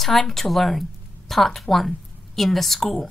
Time to learn. Part 1 In the school.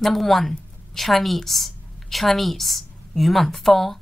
Number 1 Chinese. Chinese. 语文科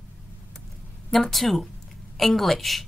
Number 2 English.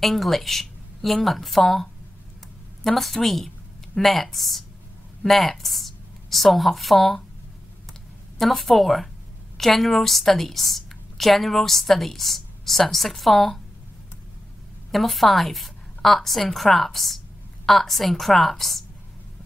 English. 英文科 Number 3 Maths. Maths. 数学科 Number 4 General Studies. General Studies. 常识科 Number 5 Arts and Crafts. Arts and Crafts.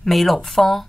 美劳科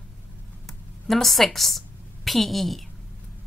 Number 6 PE.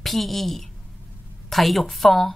PE. 体育科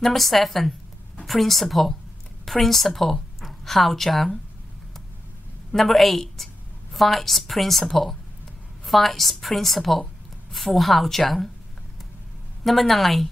Number 7 Principal. Principal. 校长 Number 8 Vice Principal. Vice Principal. 副校长 Number 9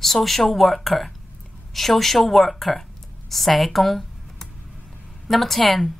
Social Worker. Social Worker. 社工 Number 10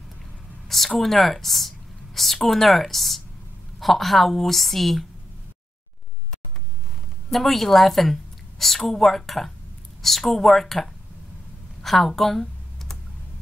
School Nurse. School Nurse. 学校护士 Number 11 School Worker. School Worker. 校工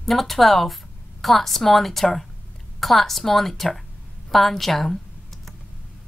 Number 12 Class Monitor. Class Monitor. 班长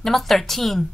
Number 13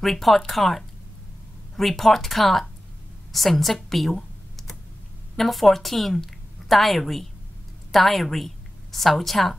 Report Card. Report Card. 成绩表 Number 14 Diary. Diary. 手册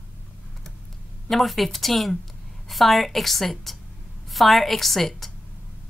Number 15 Fire Exit. Fire Exit.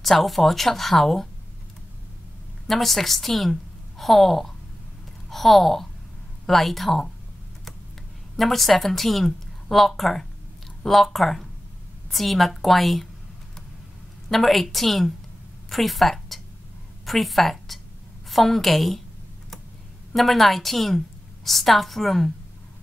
走火出口 Number 16 Hall. Hall. 礼堂 Number 17 Locker. Locker. 置物柜 Number 18 Prefect. Prefect. 风纪 Number 19 Staff Room.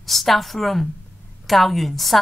Staff Room. 教员室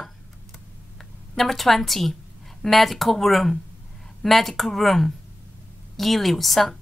Number 20 Medical Room. Medical Room. 医疗室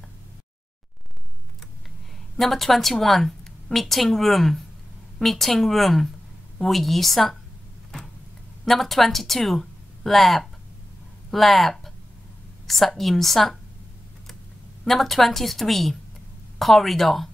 Number 21 Meeting Room. Meeting Room. 会议室 Number 22 Lab. Lab. 实验室 Number 23 Corridor.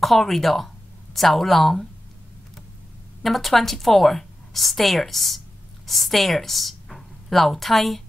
Corridor. 走廊 Number 24 Stairs. Stairs. 楼梯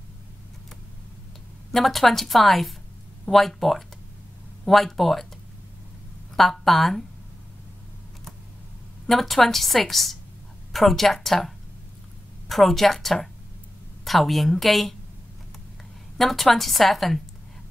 Number 25 Whiteboard. Whiteboard. 白板 Number 26 Projector. Projector. 投影机 Number 27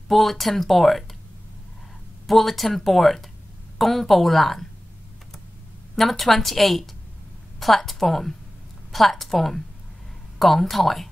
Bulletin Board. Bulletin Board. 公布栏 Number 28 Platform. Platform. 講台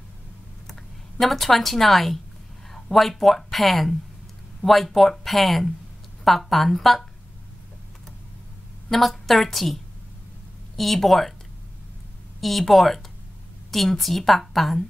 Number twenty nine，whiteboard pen. Whiteboard pen. 白板筆 Number thirty，e-board，e-board，電子白板